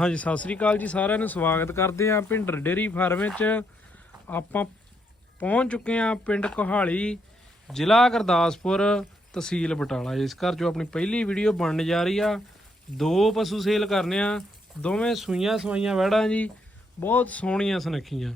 ਹਾਂਜੀ, ਸਤਿ ਸ੍ਰੀ ਅਕਾਲ ਜੀ ਸਾਰਿਆਂ ਨੂੰ। ਸਵਾਗਤ ਕਰਦੇ ਹਾਂ ਭਿੰਡਰ ਡੇਰੀ ਫਾਰਮ ਵਿੱਚ। ਆਪਾਂ ਪਹੁੰਚ ਚੁੱਕੇ ਹਾਂ ਪਿੰਡ ਕੋਹਾਲੀ, ਜ਼ਿਲ੍ਹਾ ਗੁਰਦਾਸਪੁਰ ਤਹਿਸੀਲ ਬਟਾਲਾ। ਇਸ ਘਰ ਚੋਂ ਆਪਣੀ ਪਹਿਲੀ ਵੀਡੀਓ ਬਣਨ ਜਾ ਰਹੀ ਆ। ਦੋ ਪਸ਼ੂ ਸੇਲ ਕਰਨੇ ਆ। ਦੋਵੇਂ ਸੂਈਆਂ ਸਵਾਈਆਂ ਵੜਾਂ ਜੀ। ਬਹੁਤ ਸੋਹਣੀਆਂ ਸੁਨੱਖੀਆਂ।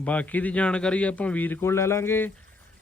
ਬਾਕੀ ਦੀ ਜਾਣਕਾਰੀ ਆਪਾਂ ਵੀਰ ਕੋਲ ਲੈ ਲਾਂਗੇ।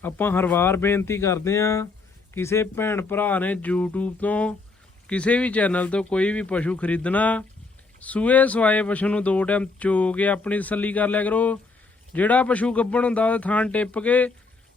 ਆਪਾਂ ਹਰ ਵਾਰ ਬੇਨਤੀ ਕਰਦੇ ਆ ਕਿਸੇ ਭੈਣ ਭਰਾ ਨੇ YouTube ਤੋਂ, ਕਿਸੇ ਵੀ ਚੈਨਲ ਤੋਂ ਕੋਈ ਵੀ ਪਸ਼ੂ ਖਰੀਦਣਾ ਸੂਏ ਸਵਾਏ ਪਸ਼ੂ ਨੂੰ ਦੋ ਟਾਈਮ ਚੋ ਕੇ ਆਪਣੀ ਤਸੱਲੀ ਕਰ ਲਿਆ ਕਰੋ। ਜਿਹੜਾ ਪਸ਼ੂ ਗੱਭਣ ਹੁੰਦਾ ਉਹਦੇ ਥਾਂ ਟਿੱਪ ਕੇ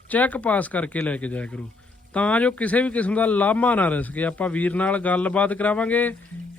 ਚੈੱਕ ਪਾਸ ਕਰਕੇ ਲੈ ਕੇ ਜਾਇਆ ਕਰੋ। ਤਾਂ ਜੋ ਕਿਸੇ ਵੀ ਕਿਸਮ ਦਾ ਲਾਮਾ ਨਾ ਰਸਕੇ ਆਪਾਂ ਵੀਰ ਨਾਲ ਗੱਲਬਾਤ ਕਰਾਵਾਂਗੇ।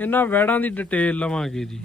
ਇਹਨਾਂ ਵੈੜਾਂ ਦੀ ਡਿਟੇਲ ਲਵਾਂਗੇ ਜੀ।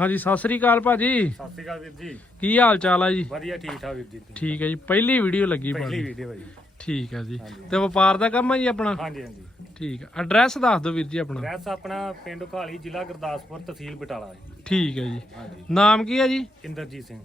ਹਾਂਜੀ ਸਤਿ ਸ੍ਰੀ ਅਕਾਲ ਭਾਜੀ। ਸਤਿ ਸ਼੍ਰੀ ਅਕਾਲ ਵੀਰ ਜੀ। ਕੀ ਹਾਲ ਚਾਲ ਆ ਜੀ? ਵਧੀਆ ਠੀਕ ਠਾਕ ਵੀਰ ਜੀ। ਠੀਕ ਹੈ ਜੀ। ਪਹਿਲੀ ਵੀਡੀਓ ਲੱਗੀ ਪਹਿਲੀ ਵੀਡੀਓ ਭਾਜੀ ਠੀਕ ਹੈ ਜੀ। ਤੇ ਵਪਾਰ ਦਾ ਕੰਮ ਹੈ ਜੀ ਆਪਣਾ? ਹਾਂਜੀ ਹਾਂਜੀ। ਠੀਕ ਹੈ ਐਡਰੈਸ ਦੱਸ ਦਿਓ ਵੀਰ ਜੀ ਆਪਣਾ। ਐਡਰੈਸ ਆਪਣਾ ਪਿੰਡ ਘਾਲੀ ਜ਼ਿਲ੍ਹਾ ਗੁਰਦਾਸਪੁਰ ਤਹਿਸੀਲ ਬਟਾਲਾ ਜੀ। ਠੀਕ ਹੈ ਜੀ। ਹਾਂਜੀ। ਨਾਮ ਕੀ ਹੈ ਜੀ? ਇੰਦਰਜੀਤ ਸਿੰਘ।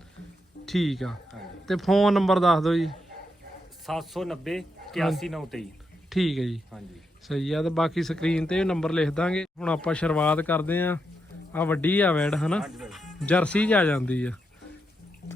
ਠੀਕ ਆ। ਹਾਂਜੀ। ਤੇ ਫੋਨ ਨੰਬਰ ਦੱਸ ਦਿਓ ਜੀ। 790 81923 ਠੀਕ ਹੈ ਜੀ। ਹਾਂਜੀ। ਸਹੀ ਆ ਤੇ ਬਾਕੀ ਸਕਰੀਨ ਤੇ ਨੰਬਰ ਲਿਖ ਦਾਂਗੇ। ਹੁਣ ਆਪਾਂ ਸ਼ੁਰੂਆਤ ਕਰਦੇ ਆ। ਆ ਵੱਡੀ ਆ ਵੈੜ ਹਨਾ? ਜਰਸੀ ਜਾ ਜਾਂਦੀ ਆ।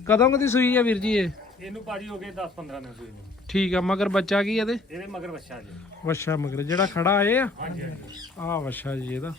ਕਦੋਂ ਕਦੀ ਸੂਈ ਆ ਵੀਰ ਜੀ ਇਹ? ਇਹਨੂੰ ਭਾਜੀ ਹੋ ਗਏ 10 15 ਦਿਨ ਸੂਈ ਨੂੰ। ਠੀਕ ਆ ਮਗਰ ਬੱਚਾ ਕੀ ਇਹਦੇ? ਇਹਦੇ ਮਗਰ ਵੱਛਾ ਜੀ। ਵੱਛਾ ਮਗਰ ਜਿਹੜਾ ਖੜਾ ਇਹ ਆ? ਹਾਂਜੀ ਹਾਂਜੀ। ਆ ਵੱਛਾ ਜੀ ਇਹਦਾ।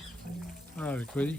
ਆ ਵੇਖੋ ਜੀ।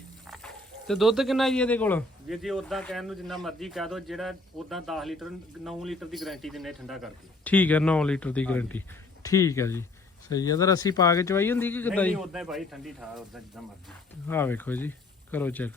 ਤੇ ਦੁੱਧ ਕਿੰਨਾ ਜੀ ਇਹਦੇ ਕੋਲ? ਵੀਰ ਜੀ ਉਦਾਂ ਕਹਿਣ ਨੂੰ ਜਿੰਨਾ ਮਰਜ਼ੀ ਕਹਿ ਦੋ ਜਿਹੜਾ ਉਦਾਂ 10 ਲੀਟਰ 9 ਲੀਟਰ ਦੀ ਗਾਰੰਟੀ ਦਿੰਨੇ ਠੰਡਾ ਕਰਕੇ। ਠੀਕ ਹੈ 9 ਲੀਟਰ ਦੀ ਗਾਰੰਟੀ ਠੀਕ ਹੈ ਜੀ। ਸਹੀ ਆ ਤੇ ਰੱਸੀ ਪਾ ਕੇ ਚਵਾਈ ਹੁੰਦੀ ਕਿ ਕਿੱਦਾਂ ਜੀ? ਨਹੀਂ ਉਦਾਂ ਹੀ ਭਾਈ ਠੰਡੀ ਠਾਰ ਉਦਾਂ ਜਿੱਦਾਂ ਮਰਜ਼ੀ। ਆ ਵੇਖੋ ਜੀ ਕਰੋ ਚੈੱਕ।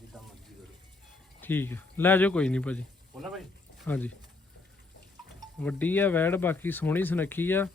ਜਿੱਦਾਂ ਮਰਜ਼ੀ ਕਰੋ। ਠੀਕ ਹੈ ਲੈ ਜਾਓ ਕੋਈ ਨਹੀਂ ਭਾਜੀ। ਬੋਲਾ ਭਾਈ। ਹਾਂਜੀ। ਵੱਡੀ ਆ, ਵੈੜ, ਬਾਕੀ ਸੋਹਣੀ ਸੁਨੱਖੀ ਆ।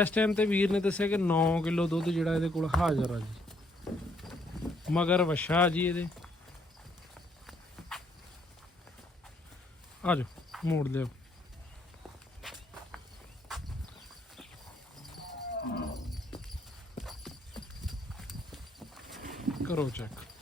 ਇਸ ਟਾਈਮ ਤੇ ਵੀਰ ਨੇ ਦੱਸਿਆ ਕਿ 9 ਕਿਲੋ ਦੁੱਧ ਜਿਹੜਾ ਇਹਦੇ ਕੋਲ ਹਾਜ਼ਰ ਆ ਜੀ। ਮਗਰ ਵਛਾ ਜੀ ਇਹਦੇ। ਆ ਜਾਓ, ਮੋੜ ਲਿਓ ਕਰੋ ਚੈੱਕ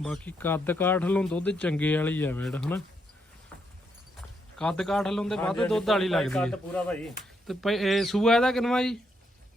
ਬਾਕੀ ਕੱਦ ਕਾਠ ਵੱਲੋਂ ਦੁੱਧ ਚੰਗੇ ਵਾਲੀ ਆ ਵੇੜ ਹਨਾ? ਕੱਦ ਕਾਠ ਵੱਲੋਂ ਤੇ ਵੱਧ ਦੁੱਧ ਵਾਲੀ ਲੱਗਦੀ ਕੱਦ ਹੈ ਪੂਰਾ ਭਾਈ। ਤੇ ਭਾਈ ਇਹ ਸੂਆ ਇਹਦਾ ਕਿੰਨਵਾ ਜੀ?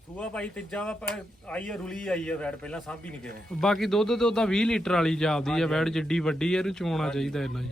ਸੂਆ ਭਾਈ ਤੀਜਾ ਵਾ ਪਰ ਆਈ ਹੈ ਰੁਲੀ ਆਈ ਹੈ ਵੈੜ ਪਹਿਲਾਂ ਸਾਂਭੀ ਨਹੀਂ ਕਿਵੇਂ। ਬਾਕੀ ਦੁੱਧ ਤੇ ਉਹਦਾ 20 ਲੀਟਰ ਵਾਲੀ ਜਾਂਦੀ ਆ ਵੈੜ ਜਿੱਡੀ ਵੱਡੀ ਆ ਇਹਨੂੰ ਚੋਣਾ ਚਾਹੀਦਾ ਇੰਨਾ ਜੀ।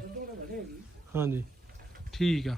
ਹਾਂਜੀ। ਠੀਕ ਆ।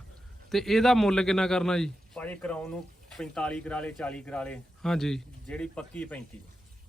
ਤੇ ਇਹਦਾ ਮੁੱਲ ਕਿੰਨਾ ਕਰਨਾ ਜੀ? ਭਾਜੀ ਕਰਾਉਣ ਨੂੰ 45 ਕਰਾ ਲੇ 40 ਕਰਾ ਲੇ ਹਾਂਜੀ। ਜਿਹੜੀ ਪੱਕੀ 35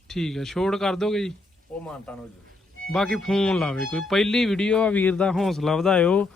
ਠੀਕ ਆ। ਛੋੜ ਕਰ ਦੋਗੇ ਜੀ? ਉਹ ਮਾਨਤਾ ਨੂੰ ਜੀ। ਬਾਕੀ ਫੋਨ ਲਾਵੇ ਕੋਈ ਪਹਿਲੀ ਵੀਡੀਓ ਆ ਵੀਰ ਦਾ ਹੌਸਲਾ ਵਧਾਇਓ।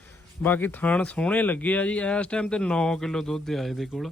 ਬਾਕੀ ਥਣ ਸੋਹਣੇ ਲੱਗੇ ਆ ਜੀ ਇਸ ਟਾਈਮ ਤੇ 9 ਕਿਲੋ ਦੁੱਧ ਆ ਇਹਦੇ ਕੋਲ।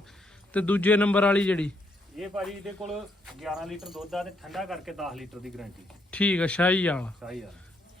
ਤੇ ਦੂਜੇ ਨੰਬਰ ਵਾਲੀ ਜਿਹੜੀ? ਇਹ ਭਾਜੀ ਇਹਦੇ ਕੋਲ 11 ਲੀਟਰ ਦੁੱਧ ਆ ਤੇ ਠੰਡਾ ਕਰਕੇ 10 ਲੀਟਰ ਦੀ ਗਾਰੰਟੀ ਠੀਕ ਆ ਸ਼ਾਹੀ ਵਾਲਾ। ਸਹੀ ਆ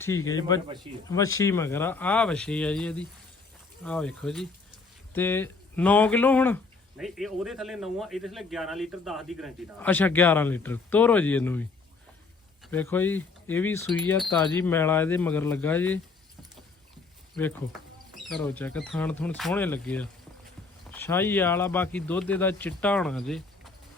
ਠੀਕ ਹੈ ਜੀ ਮਗਰ ਆ। ਵੱਛੀ ਮਗਰ ਆ ਆਹ ਵੱਛੀ ਆ ਜੀ ਇਹਦੀ। ਆਹ ਵੇਖੋ ਜੀ। ਤੇ 9 ਕਿਲੋ ਹੁਣ? ਨਹੀਂ ਇਹ ਉਹਦੇ ਥੱਲੇ 9 ਆ ਇਹਦੇ ਥੱਲੇ 11 ਲੀਟਰ 10 ਦੀ ਗਾਰੰਟੀ ਦਾ ਅੱਛਾ 11 ਲੀਟਰ। ਤੋਰੋ ਜੀ ਇਹਨੂੰ ਵੀ। ਵੇਖੋ ਜੀ। ਇਹ ਵੀ ਸੂਈ ਆ ਤਾਜੀ ਮੈਲਾ ਇਹਦੇ ਮਗਰ ਲੱਗਾ ਜੀ। ਵੇਖੋ ਕਰੋ ਚੈੱਕ ਥਾਣ ਥੁਣ ਸੋਹਣੇ ਲੱਗੇ ਆ। ਸ਼ਾਹੀ ਵਾਲਾ ਬਾਕੀ ਦੁੱਧ ਇਹਦਾ ਚਿੱਟਾ ਹੋਣਾ ਜੀ।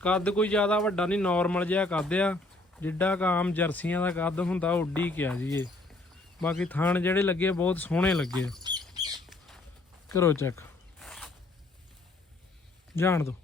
ਕੱਦ ਕੋਈ ਜ਼ਿਆਦਾ ਵੱਡਾ ਨਹੀਂ ਨਾਰਮਲ ਜਿਹਾ ਕੱਦ ਆ। ਜਿੱਡਾ ਕੁ ਆਮ ਜਰਸੀਆਂ ਦਾ ਕੱਦ ਹੁੰਦਾ ਉੱਡੀ ਕਿਆ ਜੀ ਇਹ। ਬਾਕੀ ਥਾਣ ਜਿਹੜੇ ਲੱਗੇ ਆ, ਬਹੁਤ ਸੋਹਣੇ ਲੱਗੇ ਆ। ਕਰੋ ਚੈੱਕ। ਜਾਣ ਦੋ।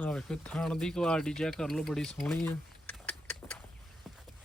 ਆ ਵੇਖੋ ਥਣ ਦੀ ਕੁਆਲਿਟੀ ਚੈੱਕ ਕਰ ਲਓ ਬੜੀ ਸੋਹਣੀ ਆ।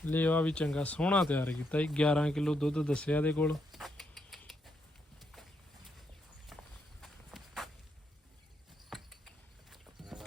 ਲੇਵਾ ਵੀ ਚੰਗਾ ਸੋਹਣਾ ਤਿਆਰ ਕੀਤਾ ਜੀ 11 ਕਿਲੋ ਦੁੱਧ ਦੱਸਿਆ ਇਹਦੇ ਕੋਲ।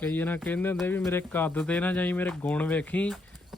ਕਈ ਨਾ ਕਹਿੰਦੇ ਹੁੰਦੇ ਵੀ ਮੇਰੇ ਕੱਦ ਤੇ ਨਾ ਜਾਈ ਮੇਰੇ ਗੁਣ ਵੇਖੀ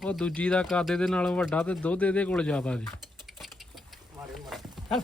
ਉਹ ਦੂਜੀ ਦਾ ਕੱਦ ਇਹਦੇ ਨਾਲੋਂ ਵੱਡਾ ਤੇ ਦੁੱਧ ਇਹਦੇ ਕੋਲ ਜ਼ਿਆਦਾ ਜੀ। ਮਾਰੇ ਮਾਰੇ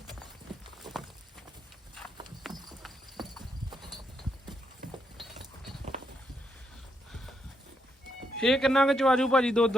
ਇਹ ਕਿੰਨਾ ਕੁ ਚਵਾਜੂ ਭਾਜੀ ਦੁੱਧ?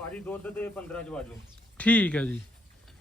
ਭਾਜੀ ਦੁੱਧ ਦੇ 15 ਚ ਵਾਜੋ। ਠੀਕ ਹੈ ਜੀ।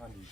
ਹਾਂਜੀ।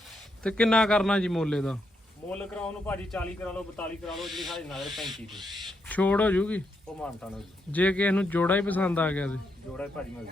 ਤੇ ਕਿੰਨਾ ਕਰਨਾ ਜੀ ਮੋਲੇ ਦਾ? ਮੁੱਲ ਕਰਾਉਣ ਨੂੰ ਭਾਜੀ 40 ਕਰਾ ਲਓ 42 ਕਰਾ ਲਓ ਜਿਹੜੀ ਸਾਡੇ ਨਾਲ 35 ਦੀ। ਛੋੜ ਹੋ ਜੂਗੀ? ਉਹ ਮਾਨਤਾ ਨੂੰ ਜੀ। ਜੇ ਕਿਸੇ ਨੂੰ ਜੋੜਾ ਹੀ ਪਸੰਦ ਆ ਗਿਆ ਤੇ। ਜੋੜਾ ਹੀ ਭਾਜੀ ਮਿਲ ਜੂ।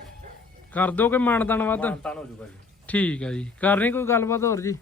ਕਰ ਦੋਗੇ ਮਾਨਦਾਨ ਵੱਧ? ਮਾਨਤਾ ਹੋ ਜੂਗਾ ਜੀ ਠੀਕ ਹੈ ਜੀ। ਕਰਨੀ ਕੋਈ ਗੱਲਬਾਤ ਹੋਰ ਜੀ?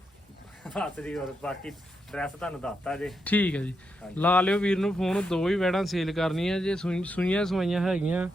ਬਸ ਜੀ ਹੋਰ ਬਾਕੀ ਡਰੈਸ ਤੁਹਾਨੂੰ ਦੱਸਤਾ ਜੀ। ਠੀਕ ਹੈ ਜੀ। ਲਾ ਲਿਓ ਵੀਰ ਨੂੰ ਫੋਨ ਦੋ ਹੀ ਵੈੜਾਂ ਸੇਲ ਕਰਨੀਆਂ ਜੇ ਸੂਈ- ਸੂਈਆਂ ਸਵਾਈਆਂ ਹੈਗੀਆਂ।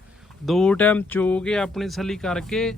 ਦੋ ਟਾਈਮ ਚੋ ਕੇ ਆਪਣੀ ਸਲੀ ਕਰਕੇ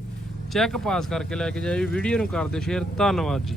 ਚੈੱਕ ਪਾਸ ਕਰਕੇ ਲੈ ਕੇ ਜਾਇਓ। ਵੀਡੀਓ ਨੂੰ ਕਰ ਦਿਓ ਸ਼ੇਅਰ। ਧੰਨਵਾਦ ਜੀ।